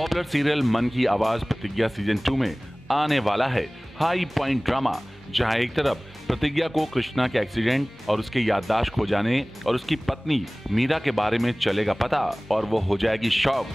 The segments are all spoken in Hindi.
पॉपुलर सीरियल मन की आवाज़ प्रतिज्ञा सीज़न टू में आने वाला है। हाई पॉइंट ड्रामा, जहाँ एक तरफ़ प्रतिज्ञा को कृष्णा के एक्सीडेंट और उसके याददाश्त खो जाने और उसकी पत्नी मीरा के बारे में चलेगा पता और वो हो जाएगी शॉक।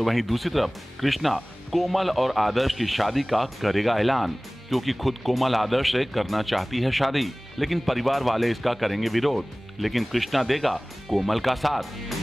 तो वहीं दूसरी तरफ़ कृष्णा कोमल और आदर्श की शादी का करेगा ऐलान, क्योंकि खुद कोमल आदर्श से करना चाहती है शादी, लेकिन परिवार वाले इसका करेंगे विरोध, लेकिन कृष्णा देगा कोमल का साथ।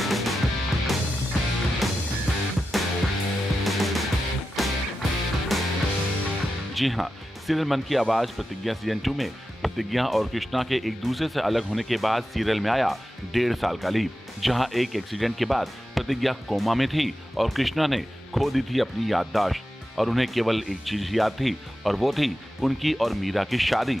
जी हाँ सीरियल मन की आवाज़ प्रतिज्ञा सीज़न टू में, प्रतिज्ञा और कृष्णा के एक दूसरे से अलग होने के बाद सीरियल में आया डेढ़ साल का लीप, जहाँ एक एक्सीडेंट के बाद प्रतिज्ञा कोमा में थी और कृष्णा ने खो दी थी अपनी याददाश्त और उन्हें केवल एक चीज़ याद थी और वो थी उनकी और मीरा की शादी।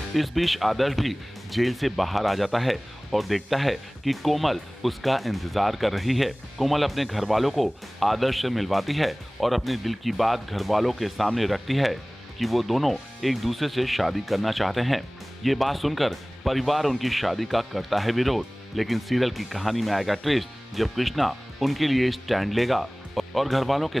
इस बीच आदर्श भी जेल से बाहर आ जाता है और देखता है कि कोमल उसका इंतज़ार कर रही है। कोमल अपने घर वालों को आदर्श से मिलवाती है और अपने दिल की बात घर वालों के सामने रखती है कि वो दोनों एक दूसरे से शादी करना चाहते हैं। ये बात सुनकर परिवार उनकी शादी का करता है विरोध, लेकिन सीरियल की कहानी में आएगा ट्विस्ट जब कृष्णा उनके लिए स्टैंड लेगा और घर वालों के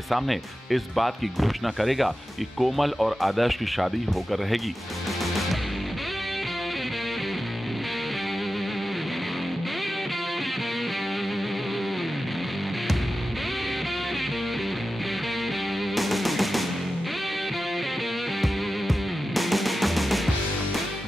सामने इस बात की घोषणा करेगा कि कोमल और आदर्श की शादी होकर रहेगी।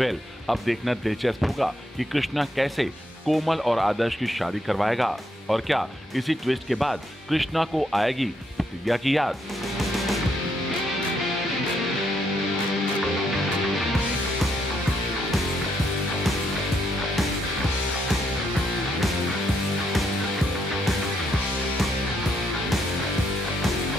वेल, अब देखना दिलचस्प होगा कि कृष्णा कैसे कोमल और आदर्श की शादी करवाएगा। और क्या इसी ट्विस्ट के बाद कृष्णा को आएगी प्रतिज्ञा की याद?